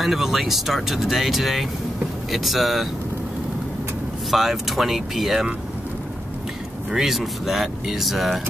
kind of a late start to the day today. It's uh 5:20 p.m. The reason for that is uh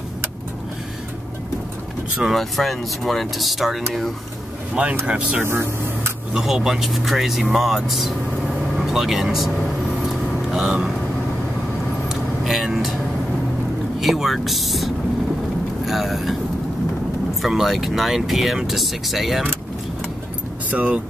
some of my friends wanted to start a new Minecraft server with a whole bunch of crazy mods and plugins. Um, and he works uh, from like 9 p.m. to 6 a.m. So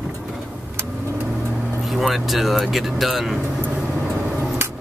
he wanted to uh, get it done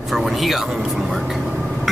for when he got home from work.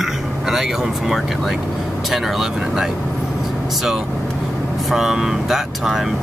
and I get home from work at like 10 or 11 at night. So from that time,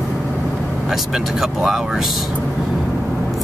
I spent a couple hours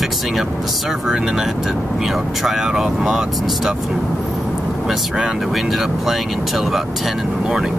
fixing up the server and then I had to, you know, try out all the mods and stuff and mess around. And we ended up playing until about 10 in the morning,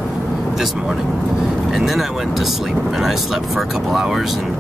this morning. And then I went to sleep and I slept for a couple hours and,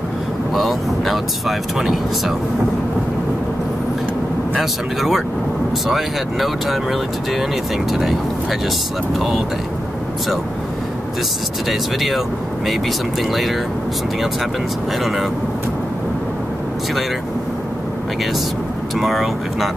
well, now it's 5.20, so now it's time to go to work. So I had no time really to do anything today. I just slept all day. So, this is today's video. Maybe something later, something else happens. I don't know. See you later. I guess tomorrow, if not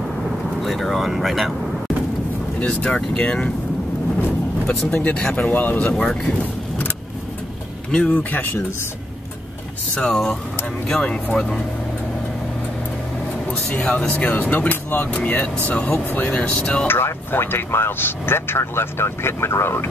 later on right now. It is dark again, but something did happen while I was at work. New caches. So, I'm going for them. We'll see how this goes. Nobody's logged them yet, so hopefully there's still... Drive 0.8 miles, then turn left on Pittman Road.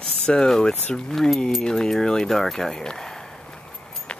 So, it's really, really dark out here.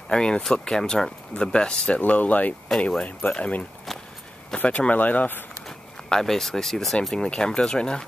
I mean, the flip cams aren't the best at low light anyway, but I mean, if I turn my light off, I basically see the same thing the camera does right now.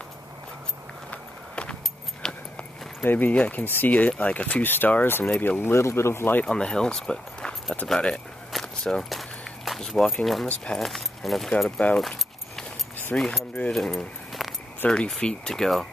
Maybe I can see like a few stars and maybe a little bit of light on the hills, but that's about it. So, just walking on this path, and I've got about 330 feet to go.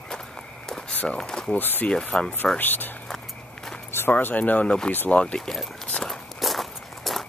So, we'll see if I'm first. As far as I know, nobody's logged it yet, so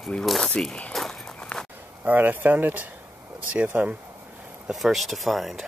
we will see. Alright, I found it. Let's see if I'm the first to find.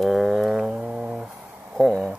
Uh, oh.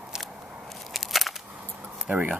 There we go.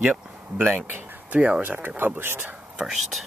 Yep, blank. Three hours after published. First.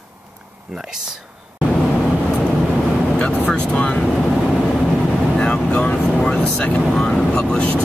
Nice. Got the first one. Now I'm going for the second one, published.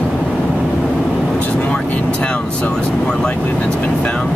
Which is more in town, so it's more likely that it's been found.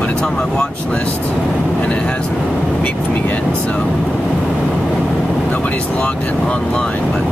But it's on my watch list, and it hasn't beeped me yet, so nobody's logged it online, but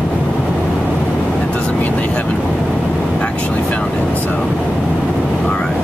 that doesn't mean they haven't actually found it, so alright.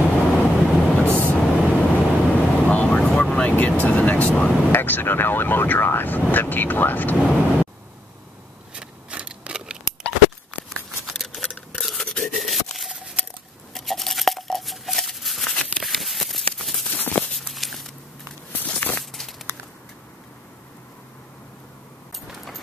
Let's I'll record when I get to the next one. Exit on Alamo Drive, then keep left.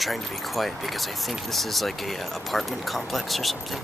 Trying to be quiet because I think this is like a uh, apartment complex or something.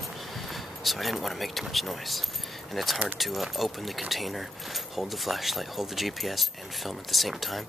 So I didn't want to make too much noise. And it's hard to uh, open the container, hold the flashlight, hold the GPS, and film at the same time.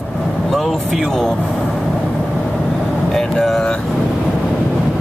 Low fuel. And uh,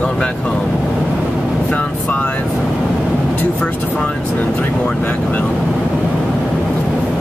going back home. Found five, two first to finds, and then three more in Vacaville.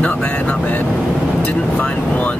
Not bad, not bad. Didn't find one,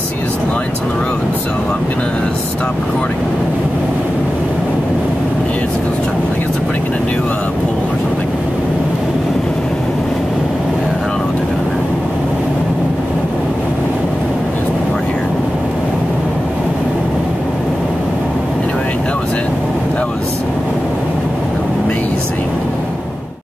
see is lines on the road, so I'm gonna stop recording. It's. I guess they're putting in a new